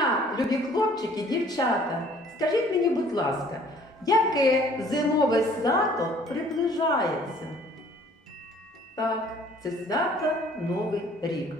дня, любі хлопчики, дівчата. Скажіть мені, будь ласка, яке зимове свято приближається? Так, це свято Новий рік.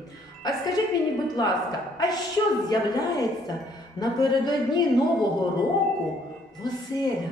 А скажіть мені, будь ласка, а що з'являється напередодні Нового року в оселях?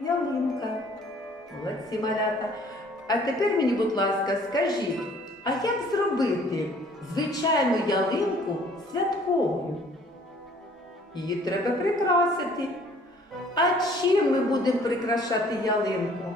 Ялинка. Молодці малята. А тепер мені, будь ласка, скажіть, а як зробити звичайну ялинку святковою? Її треба прикрасити. А чим ми будемо прикрашати ялинку?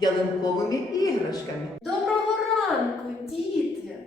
Ялинковими іграшками. Доброго ранку, діти!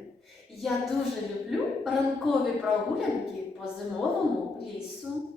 Я дуже люблю ранкові прогулянки по зимовому лісу.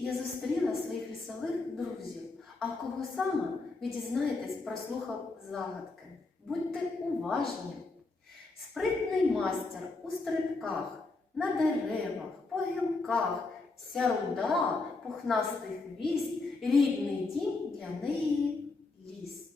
Я зустріла своїх лісових друзів, а кого саме ви дізнаєтесь, прослухав загадки. Будьте уважні. Спритний мастер у стрибках, на деревах, по гілках, вся руда, пухнастий хвіст, рідний дім для неї ліс.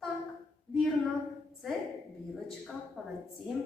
Так, вірно, це білочка, молодці.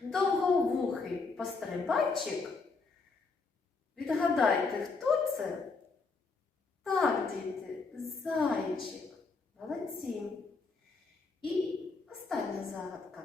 Довговухий пострибайчик Відгадайте, хто це? Так, діти, зайчик. Молодці. І остання загадка.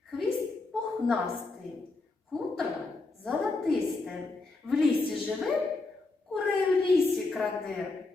Хвіст пухнастий, хутро золотисте. В лісі живе, курей в лісі краде.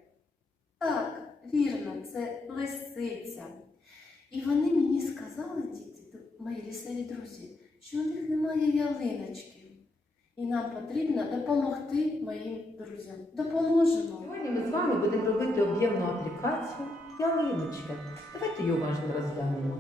Так, вірно, це лисиця. І вони мені сказали, діти, мої лісові друзі, що у них немає ялиночки. І нам потрібно допомогти моїм друзям. Допоможемо. Сьогодні ми з вами будемо робити об'ємну аплікацію ялиночка. Давайте її уважно розглянемо.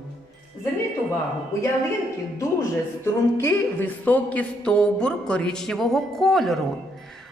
Зверніть увагу, у ялинки дуже стрункий високий стовбур коричневого кольору.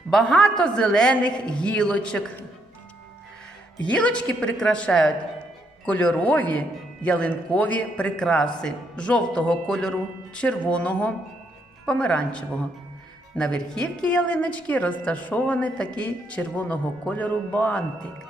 Багато зелених гілочок. Гілочки прикрашають кольорові ялинкові прикраси жовтого кольору, червоного, помаранчевого. На верхівці ялиночки розташований такий червоного кольору бантик.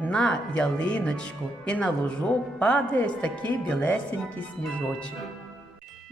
На ялиночку і на лужок падає ось такий білесенький сніжочок.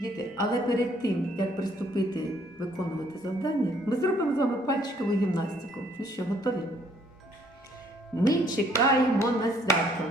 Діти, але перед тим, як приступити виконувати завдання, ми зробимо з вами пальчикову гімнастику. Ну що, готові? Ми чекаємо на свято.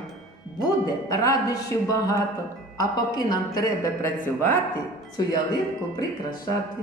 Буде радощів багато, а поки нам треба працювати, цю ялинку прикрашати.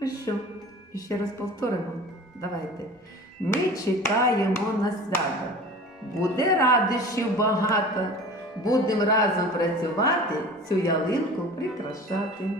Ну що, ще раз повторимо. Давайте. Ми чекаємо на свято. Буде радощів багато. Будемо разом працювати, цю ялинку прикрашати.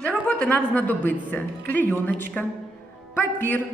Для роботи нам знадобиться клійоночка, папір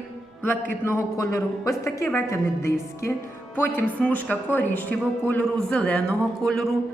блакитного кольору, ось такі ватяні диски, потім смужка коричневого кольору, зеленого кольору,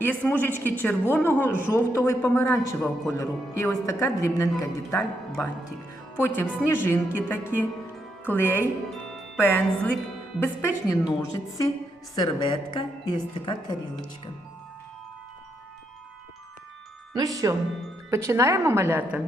і смужечки червоного, жовтого і помаранчевого кольору. І ось така дрібненька деталь бантик. Потім сніжинки такі, клей, пензлик, безпечні ножиці, серветка і ось така тарілочка. Ну що, починаємо малята?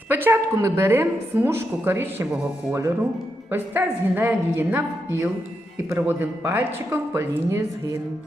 Спочатку ми беремо смужку коричневого кольору, ось так згинаємо її навпіл і проводимо пальчиком по лінії згину.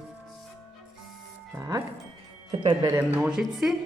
Так. Тепер беремо ножиці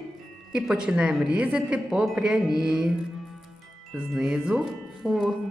і починаємо різати по прямій. Знизу вгору.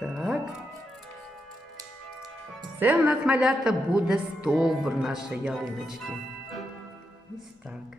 Так. Це в нас малята буде стовбур нашої ялиночки. Ось так.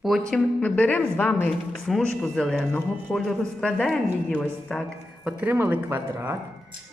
Потім ми беремо з вами смужку зеленого кольору, складаємо її ось так, отримали квадрат,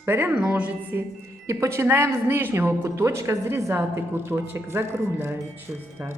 беремо ножиці і починаємо з нижнього куточка зрізати куточок, закругляючи ось так.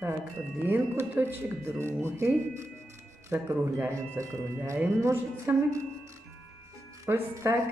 Так, один куточок, другий. Закругляємо, закругляємо ножицями. Ось так.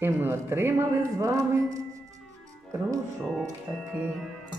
І ми отримали з вами кружок такий.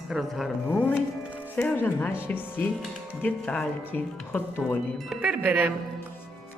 Розгорнули. Це вже наші всі детальки готові. Тепер беремо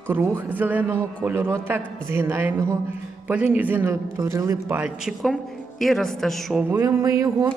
круг зеленого кольору, отак згинаємо його. По лінії згину повели пальчиком і розташовуємо ми його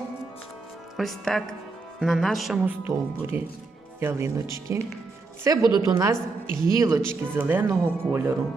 ось так на нашому стовбурі ялиночки. Це будуть у нас гілочки зеленого кольору.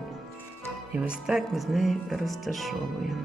І ось так ми з нею розташовуємо.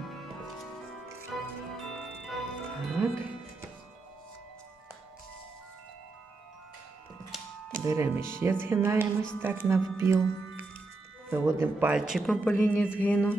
Так. Беремо ще згинаємось так навпіл. Проводимо пальчиком по лінії згину.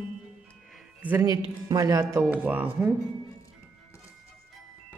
Зверніть малята увагу.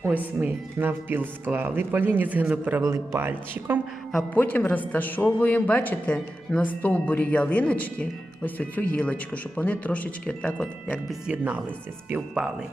Ось ми навпіл склали, по лінії згину провели пальчиком, а потім розташовуємо, бачите, на стовбурі ялиночки ось оцю гілочку, щоб вони трошечки отак от якби з'єдналися, співпали.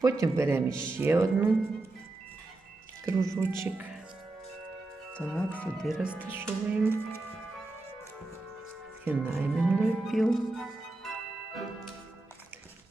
Потім беремо ще одну кружочок. Так, сюди розташовуємо. Згинаємо навпіл.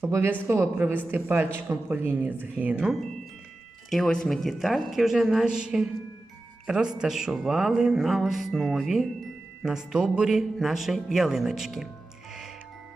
Обов'язково провести пальчиком по лінії згину. І ось ми детальки вже наші розташували на основі, на стовбурі нашої ялиночки.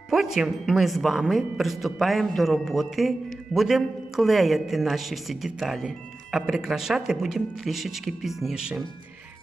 Потім ми з вами приступаємо до роботи, будемо клеяти наші всі деталі, а прикрашати будемо трішечки пізніше.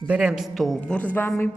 Беремо стовбур з вами,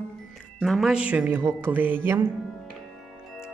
намащуємо його клеєм,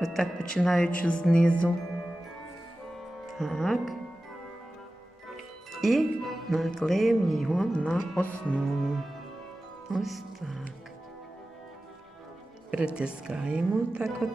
отак починаючи знизу. Так. І наклеїмо його на основу. Ось так. Притискаємо так от.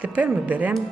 Тепер ми беремо,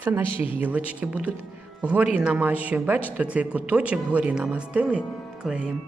це наші гілочки будуть. Вгорі намащуємо, бачите, цей куточок вгорі намастили клеєм.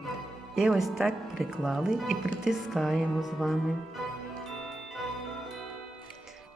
І ось так приклали і притискаємо з вами.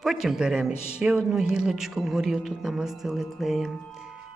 Потім беремо ще одну гілочку вгорі, тут намастили клеєм.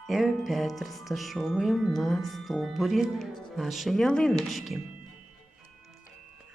І опять розташовуємо на стовбурі наші ялиночки.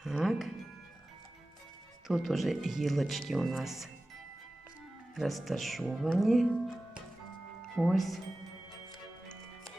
Так. Тут уже гілочки у нас розташовані. Ось.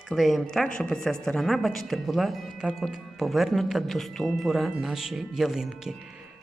Клеїмо так, щоб ця сторона, бачите, була так от повернута до стовбура нашої ялинки.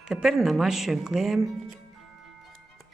Тепер намащуємо клеєм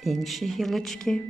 інші гілочки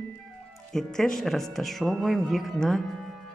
і теж розташовуємо їх на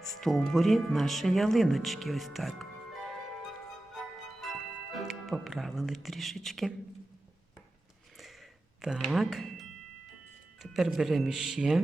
стовбурі нашої ялиночки. Ось так. Поправили трішечки. Так. Тепер беремо ще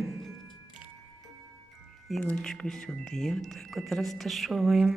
гілочку сюди, так от розташовуємо.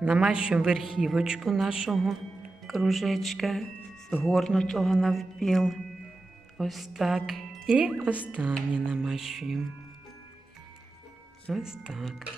Намащуємо верхівочку нашого кружечка, згорнутого навпіл. Ось так. І останнє намащуємо. Ось так.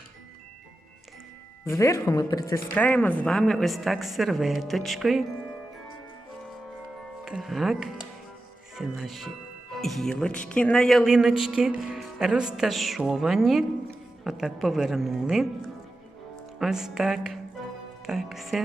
Зверху ми притискаємо з вами ось так серветочкою. Так, всі наші гілочки на ялиночки розташовані. Отак повернули. Ось так. Так, все.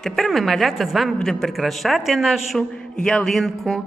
Тепер ми малята з вами будемо прикрашати нашу ялинку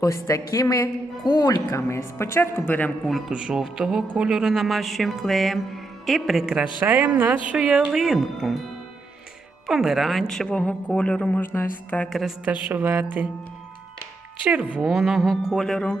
ось такими кульками. Спочатку беремо кульку жовтого кольору, намащуємо клеєм і прикрашаємо нашу ялинку. Помаранчевого кольору можна ось так розташувати. Червоного кольору.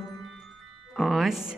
Ось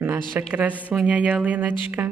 наша красуня ялиночка.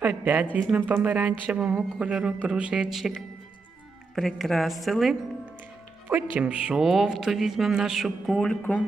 Опять візьмемо помаранчевого кольору кружечок. Прикрасили. Потім жовту візьмемо нашу кульку.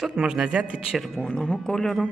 Тут можна взяти червоного кольору.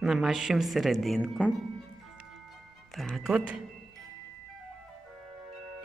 Намащуємо серединку. Так от.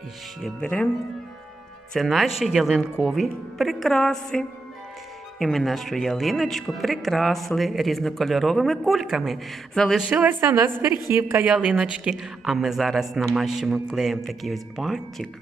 І ще беремо. Це наші ялинкові прикраси. І ми нашу ялиночку прикрасили різнокольоровими кульками. Залишилася у нас верхівка ялиночки, а ми зараз намащимо клеєм такий ось бантик.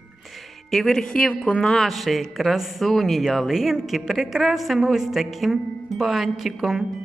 І верхівку нашої красуні ялинки прикрасимо ось таким бантиком.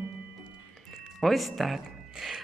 Ось так.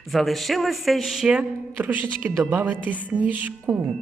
Залишилося ще трошечки додати сніжку.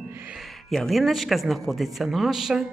Ялиночка знаходиться наша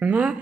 на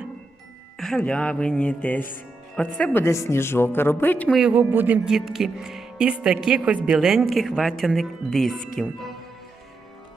галявині десь. Оце буде сніжок. Робити ми його будемо, дітки, із таких ось біленьких ватяних дисків.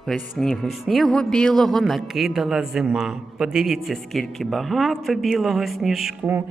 Ось снігу снігу білого накидала зима. Подивіться, скільки багато білого сніжку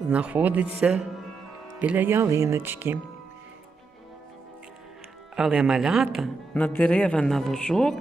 знаходиться біля ялиночки. Але малята на дерева на лужок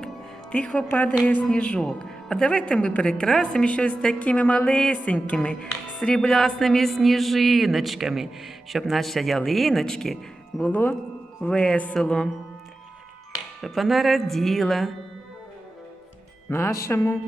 тихо падає сніжок. А давайте ми прикрасимо щось такими малесенькими, сріблясними сніжиночками, щоб наші ялиночки було весело, щоб вона раділа нашому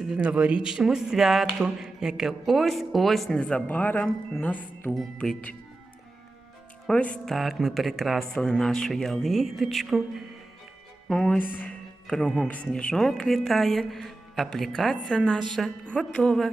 новорічному святу, яке ось-ось незабаром наступить. Ось так ми прикрасили нашу ялиночку. Ось кругом сніжок літає, аплікація наша готова.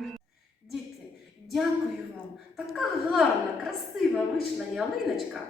Діти, дякую вам. Така гарна, красива вийшла ялиночка.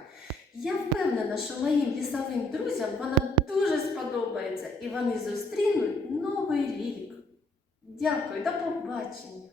Я впевнена, що моїм лісовим друзям вона дуже сподобається і вони зустрінуть новий рік. Дякую, до побачення.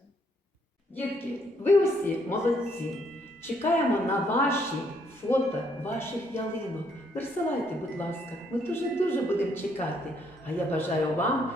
Дітки, ви усі молодці. Чекаємо на ваші фото ваших ялинок. Присилайте, будь ласка, ми дуже-дуже будемо чекати. А я бажаю вам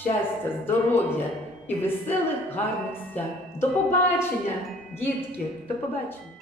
щастя, здоров'я і веселих гарних свят. До побачення, дітки, до побачення.